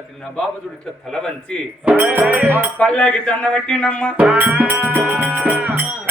అంతటి నా బాబుదుడు ఇట్లా తల వంచి పల్లాకి దండ పెట్టిండమ్మ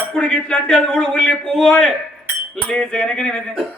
అప్పుడు ఇట్లా అంటే అది కూడా ఉల్లి పువ్వోయే లేజనకి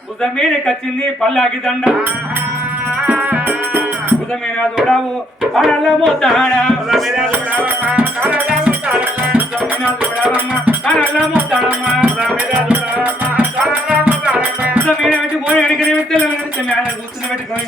భుజం మీదకి వచ్చింది పల్లాకి దండ. భుజం మీద చూడవు కడలమో తాడ భుజం మీద చూడవమ్మ భుజం మీద పెట్టి పోయి ఎడికని విత్తలు మేడ కూర్చుని పెట్టుకొని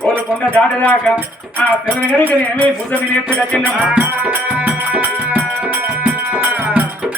గోలకొండ దాటదాకా ఆ పిల్లని కనుక ఏమి భుజం మీద ఎత్తుగా చిన్నమ్మ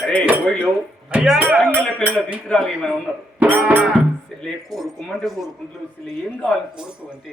అరే ఓయిలో అయ్యా! అంగళ్ళ పిల్లల దించడాలు ఏమైనా ఉన్నారు లే కోరుకోమంటే ఏం కావాలి కోరుకో అంటే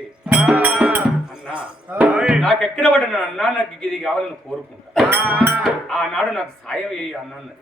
అన్నా నాకు ఎక్కడ పడినా అన్నా నాకు ఇది కావాలని కోరుకుంటా. ఆనాడు నాకు సాయం చేయి అన్న అన్నది.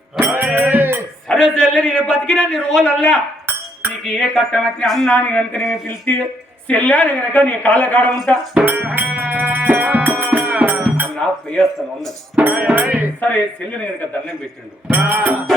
సరే చెల్లె నేను బతికినా నీ రోజులల్లా నీకు ఏ కట్టనకి అన్నా నీ కనుక నేను పిలిచి చెల్లాను కనుక నీ కాళ్ళ కాడ ఉంటా. అన్నా ఉన్నది. సరే చెల్లిని కనుక దండం పెట్టిండు.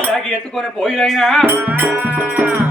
అలాగే ఎత్తుకొని పోయినైనా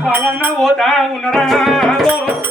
వాళ్ళన్న పోతా ఉన్నరా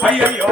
అయ్యో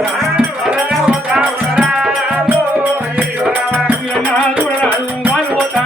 పోతా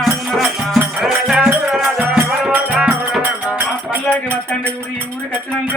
పల్లాకి వస్తండి ఊరి ఈ ఊరికి వచ్చినాక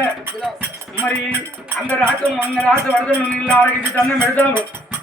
మరి అందరు రాక మంగ రాత వరదలు నీళ్ళు ఆరగించి దండం పెడతాను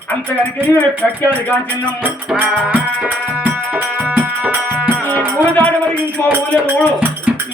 అంత కనుక కట్టాలి కాంచిన్నమ్మ ఈ ఊరు దాటి వరకు ఇంకో ఊళ్ళో ఊడు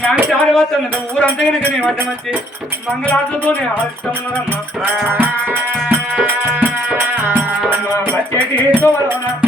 నాకు చాలా వస్తుంది ఊరంతా కనుక నేను వడ్డం వచ్చి మంగళాటలతో నేను ఆలోచిస్తా ఉన్నదమ్మా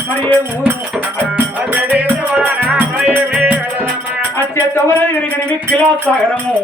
మరి ఏ ఊరు? అత్యంత వరకు కనుక కిలా సాగరము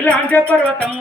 ఇలా అంటే పర్వతం.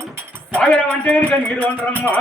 సాగరం అంటే కనుక నీరు అంటారమ్మా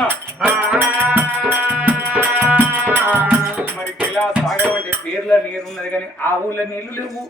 మరి ఇలా సాగరం అంటే పేర్ల నీరు ఉన్నది కానీ ఆ ఊళ్ళో నీళ్ళు లేవు.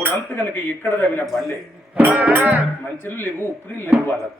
ఊరంతా కనుక ఇక్కడ తగిన పల్లె మంచులు లేవు ఉప్పుని లేవు వాళ్ళకు.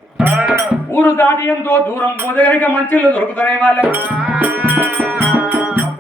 ఊరు దాటి ఎంతో దూరం పోతే కనుక మంచిలు దొరుకుతున్నాయి వాళ్ళకు.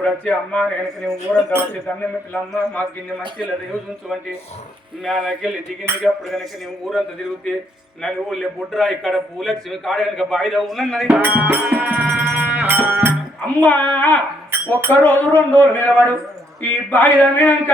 అప్పుడు వచ్చి అమ్మ వెనక నేను ఊరంతా వచ్చి దండం పెట్టి అమ్మ మాకు ఇన్ని లేదు రేవు ఉంచమంటే మేనకెళ్ళి దిగింది అప్పుడు కనుక నేను ఊరంతా తిరిగితే నన్ను ఊళ్ళే బుడ్రా ఇక్కడ పూలక్ష్మి కాడ కనుక బాయిదా ఉన్నది. అమ్మా ఒక్క రోజు రెండు రోజులు నిలబడు. ఈ బాయిదా వినాక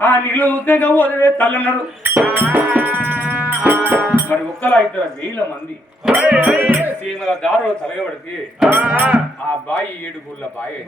ఆ నీళ్ళు ఉద్యోగం వదిలే తల్లన్నారు మరి ఒక్కలా ఇద్దరు వేల మంది. సీమల దారులు తలగబడితే ఆ బాయి ఏడు గోళ్ళ బాయి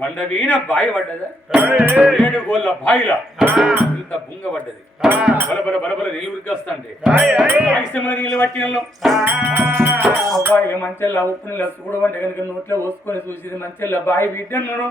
బండ వీణ బాయి పడ్డదా? ఏడు గోళ్ళ బాయిల? ఇంత బుంగ పడ్డది. బలబల బలబల నీళ్ళు ఉరికొస్తాంటే ఆగిస్తమైన నీళ్ళు పట్టినలో అబ్బాయి మంచెల్లా ఉప్పు నీళ్ళు చూడమంటే కనుక నోట్లో పోసుకొని చూసి మంచెల్లా బాయి బిడ్డను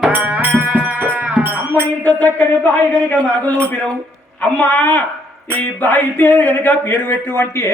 అమ్మ ఇంత చక్కని బాయి కనుక మాకు చూపినవు అమ్మా ఈ బాయి పేరు కనుక పేరు పెట్టు అంటే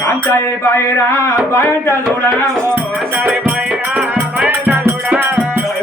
కాంతాయే బాయిరా బాయ్ అంట చూడా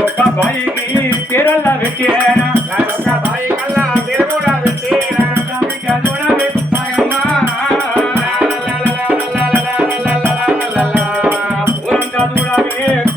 ఒక బాయికి పేరల్లా పెట్టేనా.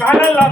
కాలల్లా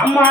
అమ్మా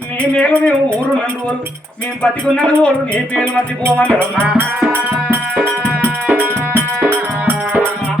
నీ మేలు మేము ఊరు నందు ఊరు మేము బతికున్నది ఊరు నీ పేరు మర్చిపోమన్నారమ్మా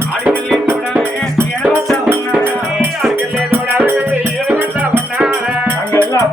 ఆడికెళ్ళి కూడా ఎడవస్తా ఉన్నారా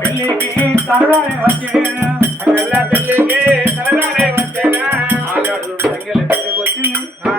పెళ్ళికి తరడానే వచ్చేనా పెళ్ళికి వచ్చింది ఆ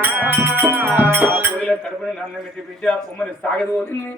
నన్ను బిడ్డ పొమ్మని సాగదు పోతుంది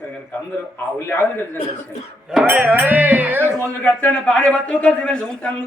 తీసుకొని కనుక అందరూ ఆ ఉల్లి ఆవిడ కలిసి రోజు కట్టాను భార్య భర్తలు కలిసి వెళ్ళి ఉంటాను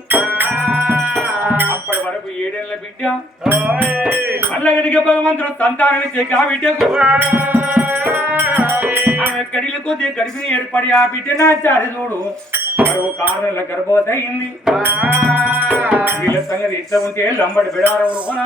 అప్పటి వరకు ఏడేళ్ళ బిడ్డ. మళ్ళా కనుక భగవంతుడు సంతానం ఇచ్చే ఆ బిడ్డకు ఆమె కడిలు కొద్ది గర్భిణి ఏర్పడి ఆ బిడ్డ నా చారి చూడు. మరో కారణంలో గర్భవతి అయింది వీళ్ళ సంగతి ఉంటే లంబడి బిడారం రోన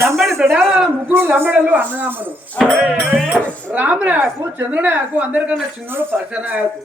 లంబడి బిడాల ముగ్గురు లంబడలు అన్నదమ్ములు. రామనాయకు చంద్రనాయకు అందరికన్నా చిన్నోడు పరశనాయకు.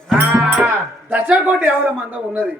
దశకోటి ఆవిడ మంద ఉన్నది.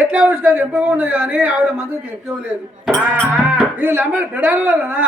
ఎట్లా వచ్చినా ఎంపగా ఉన్నది కానీ ఆవిడ మందకి ఎక్కువ లేదు. ఈ లంబడి బిడాలనా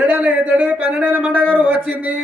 ఏడేళ్ళ ఏడేడు పన్నెండేళ్ళ మండగారు వచ్చింది.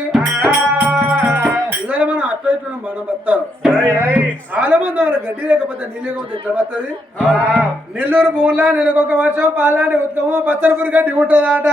ఇవాళ మనం అట్లా మనం బతాం చాలా మంది ఎవరు గడ్డి లేకపోతే నీళ్ళు లేకపోతే ఎట్లా బతుంది నెల్లూరు భూములా నెలకొక వర్షం పాలాంటి ఉత్తమం పచ్చనపూరి గడ్డి ఉంటుందట.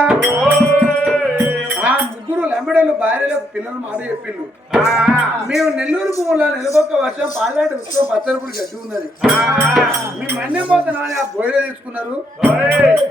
ఆ ముగ్గురు లంబడలు భార్యలకు పిల్లలు మాట చెప్పిండు మేము నెల్లూరు భూములా నెలకొక వర్షం పాలాంటి ఉత్తమం పచ్చనపూరి గడ్డి ఉన్నది. మేము మన్యం పోతున్నామని ఆ బోయిలు తీసుకున్నారు.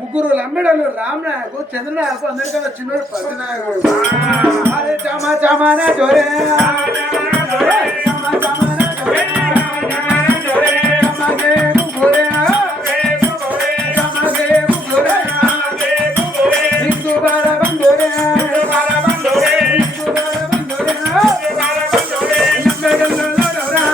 ముగ్గురు లంబడలు రామనాయకు చంద్రనాయకు అందరికన్నా చిన్నోడు పద్మనాయకుడు. అరే చమా చమానా చమా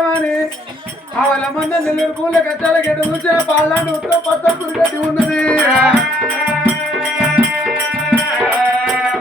నెలకొక ఆ వాళ్ళ మంద నెల్లూరు పూల కట్టాల గడ్డ చూసిన పాలాంటి ఉత్తర పత్త గడ్డి ఉన్నది.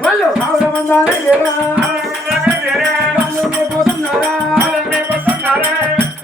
వాళ్ళు ఆవల మందానే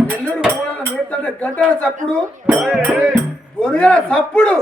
నెల్లూరు పూల మేపుతుంటే గడ్డల చప్పుడు బొరియల చప్పుడు.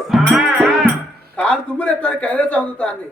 కాలు తుమ్ములు ఎత్తారు కైలా చదువుతాంది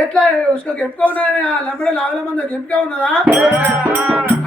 ఎట్లా ఉసుక ఎంపిక ఉన్నాయని ఆ లంబడలు ఆవుల మంది ఎంపిక ఉన్నదా?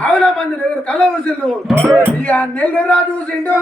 ఆవుల మంది ఎవరు కళ్ళ ఊసిళ్ళు ఇక నెల్లూరు రాజు చూసిండు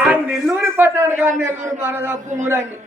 ఆ నెల్లూరు పట్టాడు కానీ నెల్లూరు మన భూములన్నీ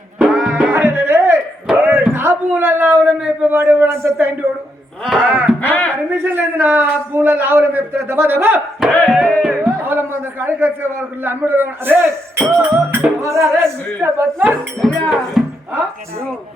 నా భూములలో ఆవుల మేపబడి అంత తండ్రి పర్మిషన్ లేదు నా భూములలో ఆవుల మేపుతాడు. దబా దబా. కాడికి వచ్చే వరకు అమ్ముడు అరే!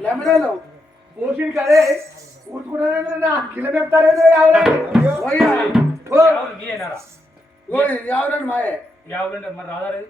లెమనేలు పోసి కదే కూర్చుకున్నా నా కిలో? ఓ, ఈ ఆవులని మాయే. ఎవరంటే మరి రాదారు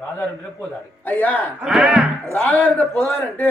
ఉంటే పోదాడు అయ్యా రాదారంటే పోదారంటే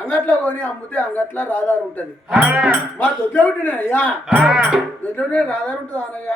అంగట్లో కొని అమ్మితే అంగట్లో రాదారు ఉంటది. మా దొడ్లో ఉంటున్నా అయ్యా. దొడ్లో రాదారు ఉంటుంది అనయ్యా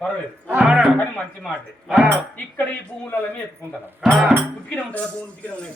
పర్వాలేదు. కానీ మంచి మాట. ఇక్కడ ఈ భూములలో ఎత్తుకుంటాను ఉతికినే ఉంటుందా భూములు ఉతికినే ఉన్నాయి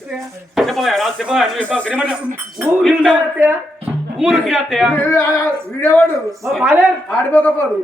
చెప్పవా రా చెప్పవా నువ్వు చెప్పవా భూములు ఉతికేస్తాయా వీడేవాడు ఆడిపోకపోడు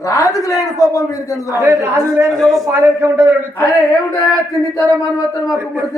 రాజుకు లేని కోపం మీరు అదే రాజు లేని గోవ పాలేరుకే ఉంటది. అరే ఏమిటా తిన్నితారా మనవత్తలు మా కుమ్మడి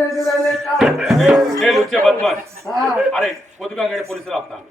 నేను వచ్చే బద్మాష్ అరే పొద్దుగా గడి పోలీసులు ఆపుతాను.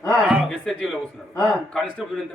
కానిస్టేబుల్ ఎంత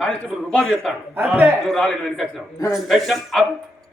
కానిస్టేబుల్ అంతే. నువ్వు రాలేదు వెనక వచ్చినావు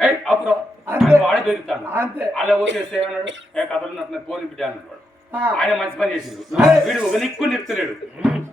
ఎక్షన్ అప్ ఏయ్ అప్ రా అంతే. అని వాడే అంతే. అలా పోతే ఎస్ఐ అన్నాడు ఏ కథలు నాకు పోని బిడ్డ అన్నాడు. వాడు. ఆ. ఆయన మంచి పని చేసిండు. వీడు ఒక నిక్కు నిప్తలేడు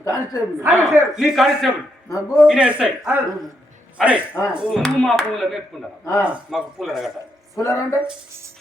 కానిస్టేబుల్. కానిస్టేబుల్. నీ కానిస్టేబుల్. నాకు ఈయన ఎస్ఐ. అరే. నువ్వు మా పూల ఆ, మాకు పూల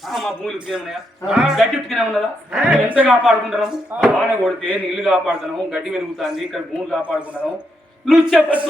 ఆ, మా భూములు ఉతికినే ఉన్నాయా? గడ్డి ఉతికినే ఉన్నదా? మేము ఎంత కాపాడుకుంటున్నాము? వాన కొడితే నీళ్ళు కాపాడుతున్నాము గడ్డి పెరుగుతుంది ఇక్కడ భూములు కాపాడుకుంటున్నాము. నువ్వు చెప్పచ్చు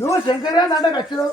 నువ్వు శంకరే అంటే ఖచ్చితం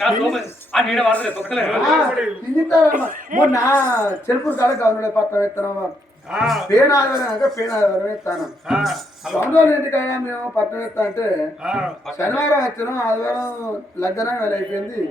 నా మొన్న చెరుపు కాడ గవర్నమెంట్ పత్రం ఎత్తానమ్మా. పేన అంటే పేన ఆధారం ఎత్తాను. గవర్నమెంట్ ఇంటికైనా మేము పత్రం ఎత్తా అంటే శనివారం వచ్చినాం ఆదివారం లగ్నం అయిపోయింది.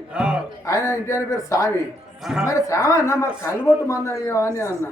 ఆయన ఇంటి పేరు స్వామి మరి స్వామి అన్న మరి కలుబొట్టు మంద అని అన్న.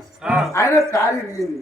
ఆయన కాలు ఇరిగింది.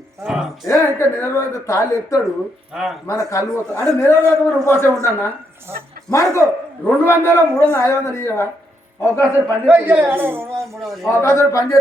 ఏ ఇంకా నిలబడితే తాళ్ళు ఎత్తాడు. మన కళ్ళు పోతాడు అంటే నిలబడక మనం ఉపవాసం ఉంటానా మనకు రెండు వందల మూడు వందల ఐదు వందలు ఇయ్యవా? అవకాశం పని అవకాశం పని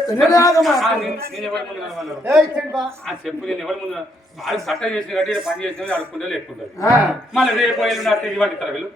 చెప్పు నేను ఎవరి ముందు వాళ్ళు చట్ట చేసిన పని చేసిన అడుక్కుంటే ఎక్కుంటుంది ఆ, మళ్ళీ రేపు ఎల్లుండి అత్త ఇవ్వండి ఇస్తారా వీళ్ళు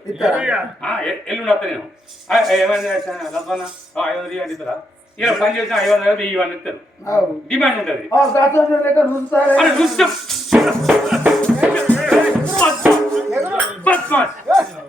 ఎల్లుండి అత్త నేను లబ్బన్న ఐదు వందలు ఇవ్వండి ఇస్తారా ఇలా పని చేసిన ఐదు వందలు వెయ్యి ఇవ్వండి ఇస్తారు. డిమాండ్ ఉంటుంది అరే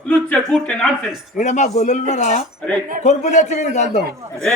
లుచ్చం బద్మాష్ లుచ్చ కూట్లే నాన్సెన్స్ ఇక్కడ మా గొల్లలు ఉన్నారా? అరే. కొరుపు తెచ్చి కలుద్దాం అరే.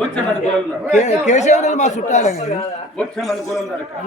వచ్చే మంది గోలు ఉన్నారు కే- కేశవ మా చుట్టాలే కానీ వచ్చే మంది గోలు ఉన్నారు ఇక్కడ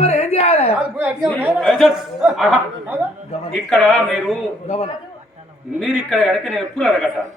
మరి ఏం చేయాలి. ఇక్కడ మీరు ఇక్కడ కనుక నేను కట్టాలి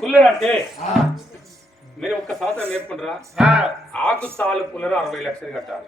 కూలర్ అంటే మీరు ఒక్క సంవత్సరం నేర్పుకుంటారా? ఆకు సాలు కూలర్ అరవై లక్షలు కట్టాలి?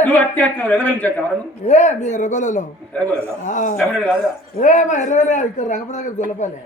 నువ్వు అత్యాత్మ ఎదవలించావు నువ్వు ఏ మీ ఇక్కడ దగ్గర గొల్లపాలే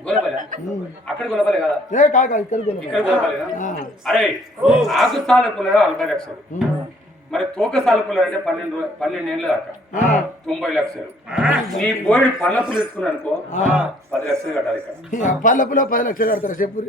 అక్కడ గొల్లపల్లి కదా ఏ కాక ఇక్కడ గొల్లపాలే అరే ఆకు సాలు కూలర్ అరవై లక్షలు. మరి తోక సాలు కూలర్ అంటే పన్నెండు పన్నెండు ఏళ్ళ దాకా. తొంభై లక్షలు. నీ పళ్ళపులు తీసుకున్నాను అనుకో పది లక్షలు కట్టాలి ఇక్కడ. పల్లపులో పది లక్షలు కడతారా చెప్పు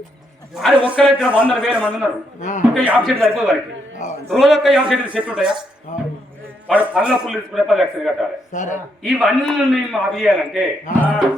అరే ఒక్క దగ్గర వందల వేల మంది ఉన్నారు. ఒక యాభై సెంట్లు సరిపోదు వారికి రోజు ఒక్క యాభై సెంట్లు సెట్ ఉంటాయా? వాడు పళ్ళ పుల్లు తీసుకునే పది లక్షలు కట్టాలి. ఇవన్నీ మేము అభియాలంటే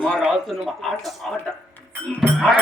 మా రాజుతున్న ఆట ఆట. ఆట?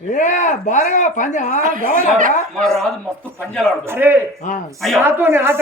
ఏ బాగా పంజా మా- రాజు మస్తు పంజాలు ఆడుతుంది అరే అయ్యో. నాతో ఆట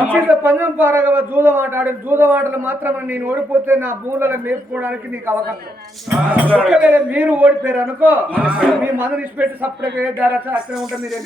అత్యంత పందెం పారగా జూదం ఆట ఆడి. జూదం ఆటలు మాత్రమే నేను ఓడిపోతే నా భూములను మేపుకోవడానికి నీకు అవకాశం. మీరు ఓడిపోయారు అనుకో మీ మందు నిష్పెట్టి సపరేట్గా ఏ ధర అక్కడే మీరు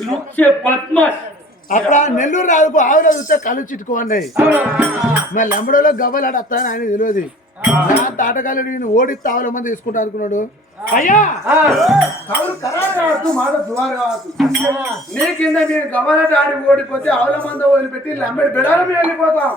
అప్పుడు నెల్లూరు రాదుకు ఆవులో చూస్తే కళ్ళు చిట్టుకోండి మరి లంబడోలో గవ్వలు ఆడతాను ఆయన తెలియదు. నా తాటకాలు నేను ఓడిస్తే ఆవుల మంది తీసుకుంటా అనుకున్నాడు. అయ్యా కవులు ఖరారు కావద్దు మాట దువారు కావద్దు నీ కింద నేను గవ్వలాట ఆడి ఓడిపోతే ఆవుల మంద వదిలిపెట్టి లంబడి బిడాల మీద వెళ్ళిపోతాం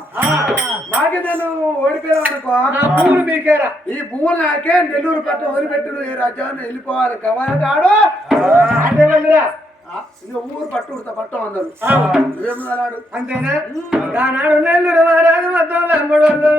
మాకి నేను ఓడిపోయావు అనుకో నా భూములు మీకేరా. ఈ భూములు నాకే నెల్లూరు పట్టణం వదిలిపెట్టి నువ్వు ఈ రాజ్యాన్ని వెళ్ళిపోవాలి. గవ్వలాట ఆడు అంటే వెళ్ళిరా. ఊరు పట్టు ఉడతా పట్టం అందరు. నువ్వేమన్నాడు అంతేనా? ఆనాడు నెల్లూరు మహారాజు మొత్తం వెంబడోళ్ళు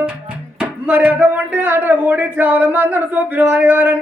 మరి అటువంటి ఆటలు ఓడి చాలా మందిని చూపిన వారి గారని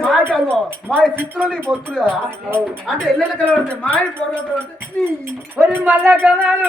మాటల్లో మా చిత్రంలో పొత్తులు కదా అంటే ఎల్లెల కలవంటే మాయ పొరలు మళ్ళా కథలు?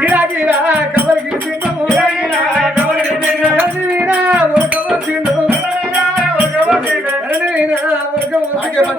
గిరా గిరా కబర్ గిరిపిండు. కదిలినా ఉరకవచ్చిండు. కదిలినా ఉరకవచ్చిండు.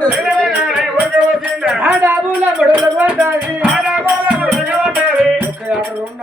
ఆ డాబుల బడులకు పడ్డాయి. ఒక ఆట రెండు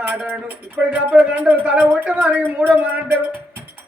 ఆట ఆడు ఇప్పటికప్పుడు గంటలు తల కొట్టి మనకి మూడో మన అంటారు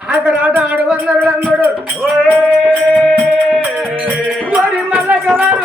ఆఖరి ఆట ఆడు వందరు అన్నాడు మరి మళ్ళా కలరు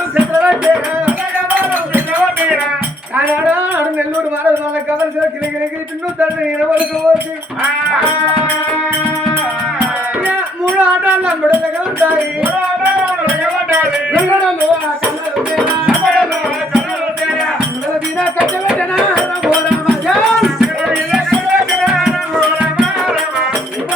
ఆనాడు ఆడు నెల్లూరు మారదు మళ్ళీ కవలసిన గిరిగిరి గిరిపిండు తండ్రి ఇరవలకు వచ్చి మూడు ఆటలు అమ్మడు దగ్గర ఉంటాయి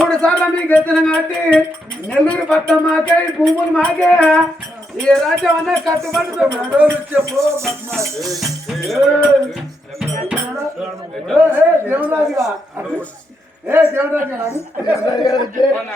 మూడు సార్లు మీకు ఎత్తిన కాబట్టి నెల్లూరు పట్టణం మాకే భూములు మాకే. ఈ రాజ్యం అన్న కట్టుబడి చెప్పు దేవురాజుగా ఏ దేవురాజు మొన్న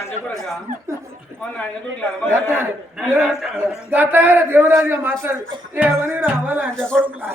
గట్టారా దేవురాజుగా మాట్లాడు. ఏమని రావాలి? అని చెప్పడుకున్నా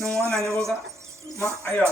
నువ్వు మొన్న అంజపురంగా అయ్యో.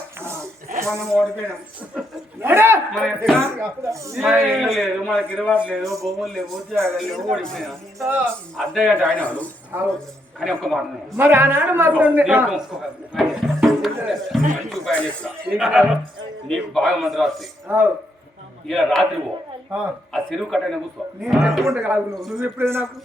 మనం ఓడిపోయినాం? మన ఇల్లు లేదు మన గిరవాటు లేదు భూములు లేవు ఉద్యోగాలు లేవు ఓడిపోయినాం. అద్దె అంటే ఆయన వాళ్ళు కానీ ఒక్క మాట. మరి ఆనాడు మాత్రం. మంచి ఉపాయం చెప్తా నీకు బాగా మంది రాస్తాయి ఇలా రాత్రి పో. ఆ. చెరువు కట్టైన కూర్చో. నేను చెప్పుకుంటే కాదు నువ్వు. నువ్వు ఎప్పుడైనా నాకు?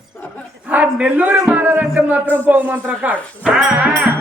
ఆ నెల్లూరు మారాలంటే మాత్రం పోవు మంత్రం కాదు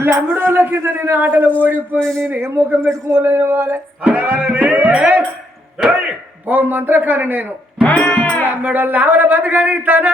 లంబడోళ్ళ కింద నేను ఆటలు ఓడిపోయి నేను ఏ ముఖం పెట్టుకోలేని వాళ్ళే. మంత్రం కానీ నేను. లంబడోళ్ళు ఆవల బతకని తన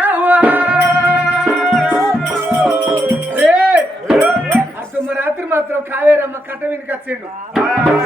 రాత్రి మాత్రం కావేరమ్మ కట్ట వినికి వచ్చిండు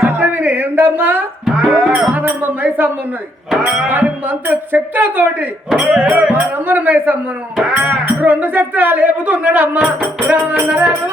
కట్ట విని ఏందమ్మా? ఆనమ్మ మైసమ్మ ఉన్నది. వారి మంత్ర శక్తులతోటి మా అమ్మను మైసమ్మను రెండు శక్తులు లేపుతున్నాడమ్మా. రామన్న రామ.